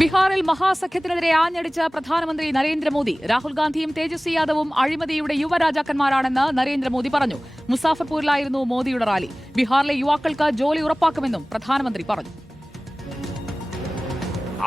ബീഹാറിൽ മഹാസഖ്യത്തിനെതിരെ ആഞ്ഞടിച്ച പ്രധാനമന്ത്രി നരേന്ദ്രമോദി രാഹുൽ ഗാന്ധിയും തേജസ്വി യാദവും അഴിമതിയുടെ യുവരാജാക്കന്മാരാണെന്ന് നരേന്ദ്രമോദി പറഞ്ഞു മുസാഫർപൂരിലായിരുന്നു മോദിയുടെ റാലി ബീഹാറിലെ യുവാക്കൾക്ക് ജോലി ഉറപ്പാക്കുമെന്നും പ്രധാനമന്ത്രി പറഞ്ഞു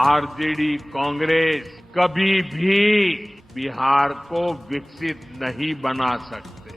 आरजेडी कांग्रेस कभी भी बिहार को विकसित नहीं बना सकते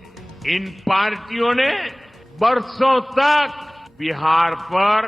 इन पार्टियों ने बरसों तक बिहार पर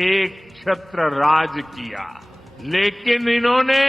एक छत्र राज किया लेकिन इन्होंने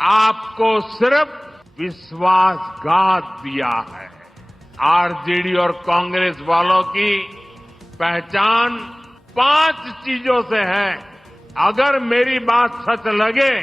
आपको सिर्फ़ विश्वासघात दिया है। आरजेडी और कांग्रेस वालों की पहचान पाँच चीज़ों से है। अगर मेरी बात सच लगे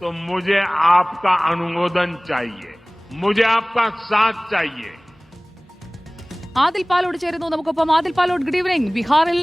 तो मुझे आपका अनुमोदन चाहिए। मुझे आपका साथ चाहिए। ആദിൽ പാലോട് ചേരുന്നു. നമുക്കൊപ്പം ആദിൽ പാലോട് ഗുഡ് ഈവനിംഗ് ബീഹാറിൽ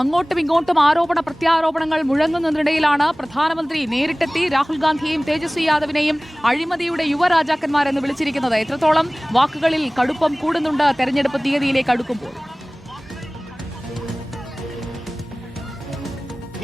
അങ്ങോട്ടും ഇങ്ങോട്ടും ആരോപണ പ്രത്യാരോപണങ്ങൾ മുഴങ്ങുന്നതിനിടയിലാണ് പ്രധാനമന്ത്രി നേരിട്ടെത്തി രാഹുൽ ഗാന്ധിയെയും തേജസ്വി യാദവിനെയും അഴിമതിയുടെ യുവരാജാക്കന്മാരെന്ന് വിളിച്ചിരിക്കുന്നത്. എത്രത്തോളം വാക്കുകളിൽ കടുപ്പം കൂടുന്നുണ്ട് തെരഞ്ഞെടുപ്പ് തീയതിയിലേക്ക് അടുക്കുമ്പോൾ?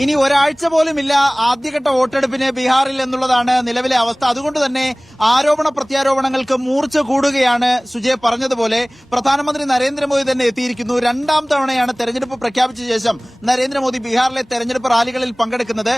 ഇനി ഒരാഴ്ച പോലുമില്ല ആദ്യഘട്ട വോട്ടെടുപ്പിന് ബീഹാറിൽ എന്നുള്ളതാണ് നിലവിലെ അവസ്ഥ. അതുകൊണ്ട് തന്നെ ആരോപണ പ്രത്യാരോപണങ്ങൾക്ക് മൂർച്ച കൂടുകയാണ് സുജയ് പറഞ്ഞതുപോലെ. പ്രധാനമന്ത്രി നരേന്ദ്രമോദി തന്നെ എത്തിയിരിക്കുന്നു. രണ്ടാം തവണയാണ് തെരഞ്ഞെടുപ്പ് പ്രഖ്യാപിച്ച ശേഷം നരേന്ദ്രമോദി ബീഹാറിലെ തെരഞ്ഞെടുപ്പ് റാലികളിൽ പങ്കെടുക്കുന്നത്.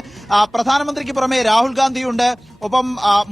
പ്രധാനമന്ത്രിക്ക് പുറമെ രാഹുൽ ഗാന്ധിയുണ്ട്. ഒപ്പം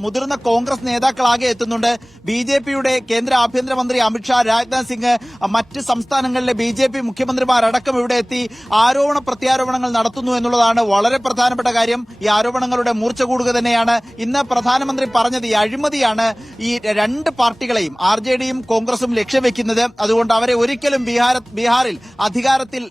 മുതിർന്ന കോൺഗ്രസ് നേതാക്കളാകെ എത്തുന്നുണ്ട്. ബി ജെ പിയുടെ കേന്ദ്ര ആഭ്യന്തരമന്ത്രി അമിത്ഷാ രാജ്നാഥ് സിംഗ് മറ്റ് സംസ്ഥാനങ്ങളിലെ ബി ജെ പി മുഖ്യമന്ത്രിമാരടക്കം ഇവിടെ എത്തി ആരോപണ പ്രത്യാരോപണങ്ങൾ നടത്തുന്നു എന്നുള്ളതാണ് വളരെ പ്രധാനപ്പെട്ട കാര്യം. ഈ ആരോപണങ്ങളുടെ മൂർച്ച കൂടുക തന്നെയാണ്. ഇന്ന് പ്രധാനമന്ത്രി പറഞ്ഞത് ഈ അഴിമതിയാണ് ഈ രണ്ട് പാർട്ടികളെയും ആർ ജെ ഡിയും കോൺഗ്രസും ലക്ഷ്യം വെക്കുന്നത് അതുകൊണ്ട് അവരെ ഒരിക്കലും ബീഹാർ ബീഹാറിൽ അധികാരത്തിൽ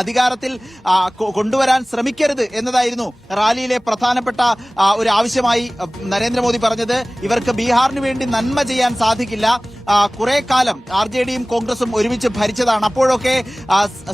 അധികാരത്തിൽ കൊണ്ടുവരാൻ ശ്രമിക്കരുത് എന്നതായിരുന്നു റാലിയിലെ പ്രധാനപ്പെട്ട ഒരു ആവശ്യമായി നരേന്ദ്രമോദി പറഞ്ഞത്. ഇവർക്ക് ബീഹാറിന് വേണ്ടി നന്മ ചെയ്യാൻ സാധിക്കില്ല. കുറെ കാലം ആർ ജെ ഡിയും കോൺഗ്രസും ഒരുമിച്ച് ഭരിച്ചതാണ്. അപ്പോഴൊക്കെ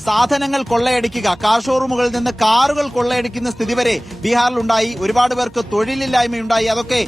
സാധനങ്ങൾ കൊള്ളയടിക്കുക കാർ ഷോറൂമുകളിൽ നിന്ന് കാറുകൾ കൊള്ളയടിക്കുന്ന സ്ഥിതി വരെ ബീഹാറിൽ ഉണ്ടായി ഒരുപാട് പേർക്ക് തൊഴിലില്ലായ്മയുണ്ടായി. അതൊക്കെ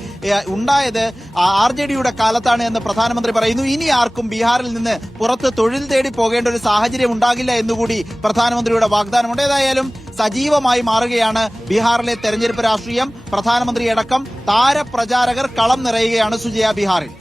ഉണ്ടായത് ആർ ജെ ഡിയുടെ കാലത്താണ് എന്ന് പ്രധാനമന്ത്രി പറയുന്നു. ഇനി ആർക്കും ബീഹാറിൽ നിന്ന് പുറത്ത് തൊഴിൽ തേടി പോകേണ്ട ഒരു സാഹചര്യം ഉണ്ടാകില്ല എന്നുകൂടി പ്രധാനമന്ത്രിയുടെ വാഗ്ദാനമുണ്ട്. ഏതായാലും സജീവമായി മാറുകയാണ് ബീഹാറിലെ തെരഞ്ഞെടുപ്പ് രാഷ്ട്രീയം. പ്രധാനമന്ത്രിയടക്കം താരപ്രചാരകർ കളം നിറയുകയാണ് സുജയ ബീഹാറിൽ.